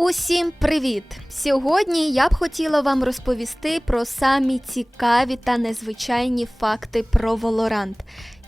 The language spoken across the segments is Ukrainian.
Усім привіт! Сьогодні я б хотіла вам розповісти про самі цікаві та незвичайні факти про Valorant.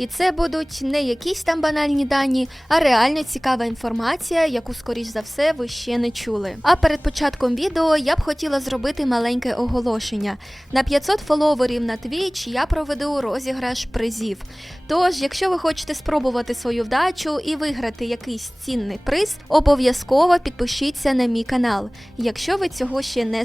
І це будуть не якісь там банальні дані, а реально цікава інформація, яку, скоріш за все, ви ще не чули. А перед початком відео я б хотіла зробити маленьке оголошення. На 500 фоловерів на Twitch я проведу розіграш призів. Тож, якщо ви хочете спробувати свою вдачу і виграти якийсь цінний приз, обов'язково підпишіться на мій канал, якщо ви цього ще не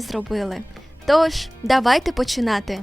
зробили. Тож, давайте починати.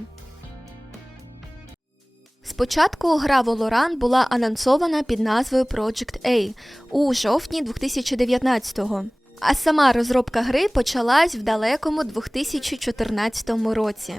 Спочатку гра Valorant була анонсована під назвою Project A у жовтні 2019-го. А сама розробка гри почалась в далекому 2014 році.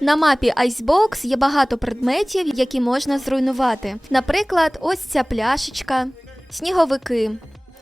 На мапі Icebox є багато предметів, які можна зруйнувати. Наприклад, ось ця пляшечка, сніговики.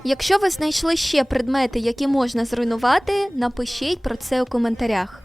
Якщо ви знайшли ще предмети, які можна зруйнувати, напишіть про це у коментарях.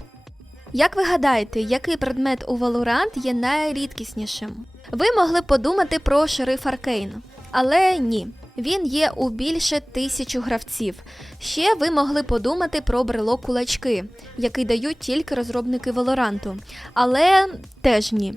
Як ви гадаєте, який предмет у Valorant є найрідкіснішим? Ви могли подумати про шериф Аркейн, але ні. Він є у більше тисячу гравців. Ще ви могли подумати про брелок кулачки, який дають тільки розробники Valorant. Але теж ні.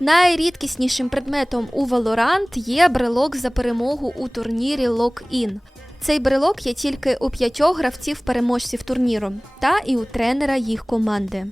Найрідкіснішим предметом у Valorant є брелок за перемогу у турнірі Lock-In. Цей брелок є тільки у п'ятьох гравців переможців турніру та і у тренера їх команди.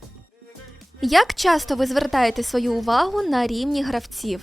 Як часто ви звертаєте свою увагу на рівні гравців?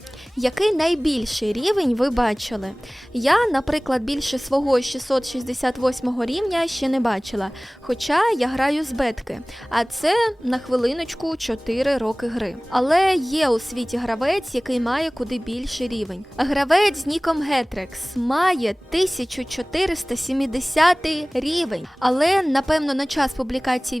Який найбільший рівень ви бачили? Я, наприклад, більше свого 668 рівня ще не бачила, хоча я граю з бетки, а це на хвилиночку 4 роки гри. Але є у світі гравець, який має куди більший рівень. Гравець з ніком Гетрекс має 1470 рівень, але напевно на час публікації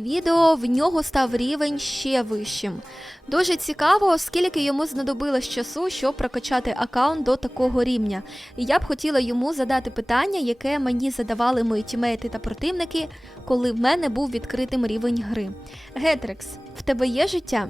відео в нього став рівень ще вищим. Дуже цікаво, скільки йому знадобилось часу, щоб прокачати аккаунт до такого рівня. І я б хотіла йому задати питання, яке мені задавали мої тімейти та противники, коли в мене був відкритим рівень гри. Гетрекс, в тебе є життя?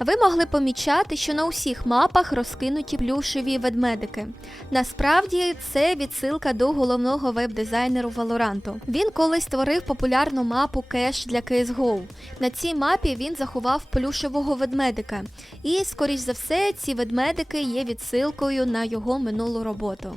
Ви могли помічати, що на усіх мапах розкинуті плюшеві ведмедики. Насправді це відсилка до головного веб-дизайнеру Валоранту. Він колись створив популярну мапу кеш для CSGO. На цій мапі він заховав плюшевого ведмедика. І, скоріш за все, ці ведмедики є відсилкою на його минулу роботу.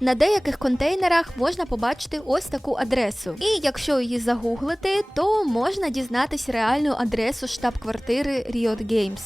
На деяких контейнерах можна побачити ось таку адресу. І якщо її загуглити, то можна дізнатись реальну адресу штаб-квартири Riot Games.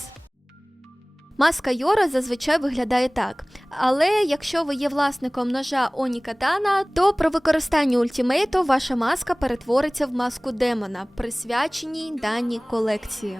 Маска Йора зазвичай виглядає так. Але якщо ви є власником ножа Оні Катана, то при використанні ультімейту ваша маска перетвориться в маску демона, присвяченій даній колекції.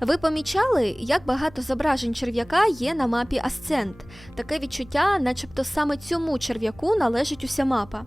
Ви помічали, як багато зображень черв'яка є на мапі Ascent? Таке відчуття, начебто саме цьому черв'яку належить уся мапа.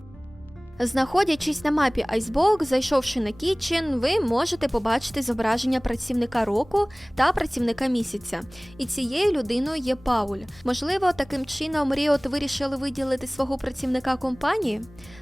Знаходячись на мапі Icebox, зайшовши на Kitchen, ви можете побачити зображення працівника року та працівника місяця. І цією людиною є Пауль. Можливо, таким чином Riot вирішили виділити свого працівника компанії?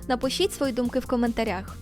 Напишіть свої думки в коментарях.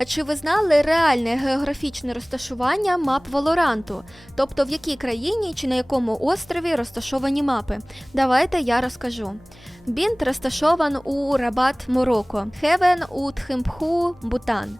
А чи ви знали реальне географічне розташування мап Валоранту? Тобто в якій країні чи на якому острові розташовані мапи? Давайте я розкажу. Бінт розташован у Рабат, Мороко, Хевен у Тхимпху, Бутан.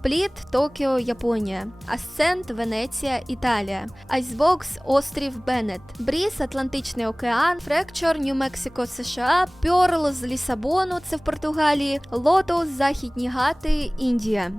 Спліт Токіо, Японія, Асцент, Венеція, Італія, Айсбокс, острів Беннет, Бріс, Атлантичний океан, Фрекчор, Нью-Мексико, США, Пьорл з Лісабону, це в Португалії, Лотос, Західні Гати, Індія.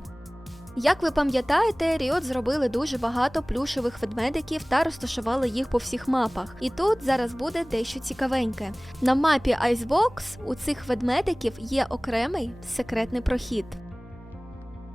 Як ви пам'ятаєте, Ріот зробили дуже багато плюшевих ведмедиків та розташували їх по всіх мапах. І тут зараз буде дещо цікавеньке. На мапі Icebox у цих ведмедиків є окремий секретний прохід.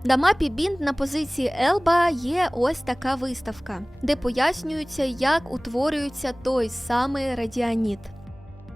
На мапі Бінд на позиції Елба є ось така виставка, де пояснюється, як утворюється той самий радіаніт.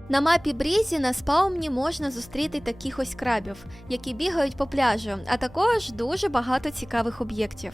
На мапі Брізі на спаумні можна зустріти таких ось крабів, які бігають по пляжу, а також дуже багато цікавих об'єктів.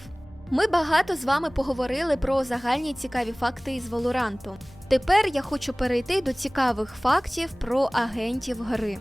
Ми багато з вами поговорили про загальні цікаві факти із Валоранту. Тепер я хочу перейти до цікавих фактів про агентів гри.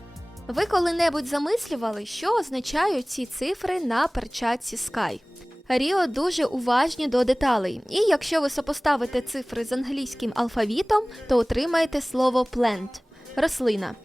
Ви коли-небудь замислювали, що означають ці цифри на перчатці Sky? Ріо дуже уважні до деталей, і якщо ви сопоставите цифри з англійським алфавітом, то отримаєте слово plant – рослина.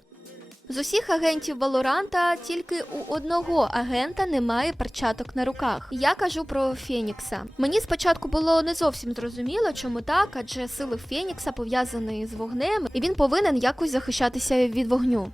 З усіх агентів Валоранта тільки у одного агента немає перчаток на руках. Я кажу про Фенікса. Мені спочатку було не зовсім зрозуміло, чому так, адже сили Фенікса пов'язані з вогнем, і він повинен якось захищатися від вогню.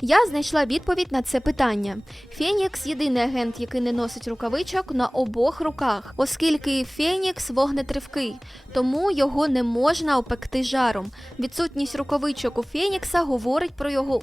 Я знайшла відповідь на це питання. Фенікс єдиний агент, який не носить рукавичок на обох руках, оскільки Фенікс вогнетривкий, тому його не можна опекти жаром. Відсутність рукавичок у Фенікса говорить про його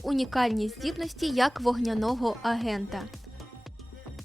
унікальні здібності як вогняного агента.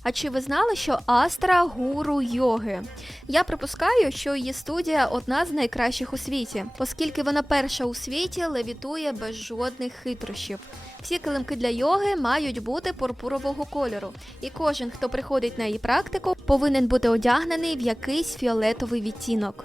А чи ви знали, що Астра гуру йоги? Я припускаю, що її студія одна з найкращих у світі, оскільки вона перша у світі левітує без жодних хитрощів. Всі килимки для йоги мають бути пурпурового кольору, і кожен, хто приходить на її практику, повинен бути одягнений в якийсь фіолетовий відтінок.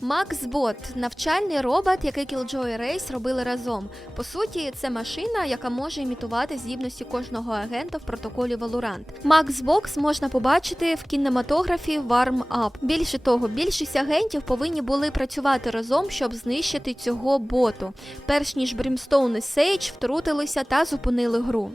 Макс Бот навчальний робот, який Killjoy Race робили разом. По суті, це машина, яка може імітувати здібності кожного агента в протоколі Valorant. Макс Бокс можна побачити в кінематографі Warm Up. Більше того, більшість агентів повинні були працювати разом, щоб знищити цього боту, перш ніж Брімстоун і Сейдж втрутилися та зупинили гру.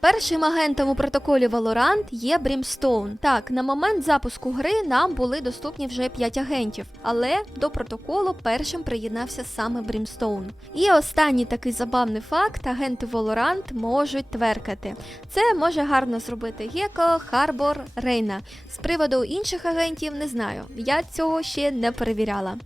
Першим агентом у протоколі Valorant є Брімстоун. Так, на момент запуску гри нам були доступні вже 5 агентів, але до протоколу першим приєднався саме Брімстоун. І останній такий забавний факт: агенти Valorant можуть тверкати. Це може гарно зробити Геко, Харбор, Рейна. З приводу інших агентів не знаю. Я цього ще не перевіряла.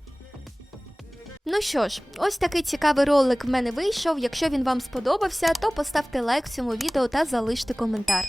Ну що ж, ось такий цікавий ролик в мене вийшов. Якщо він вам сподобався, то поставте лайк цьому відео та залиште коментар.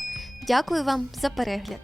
Дякую вам за перегляд.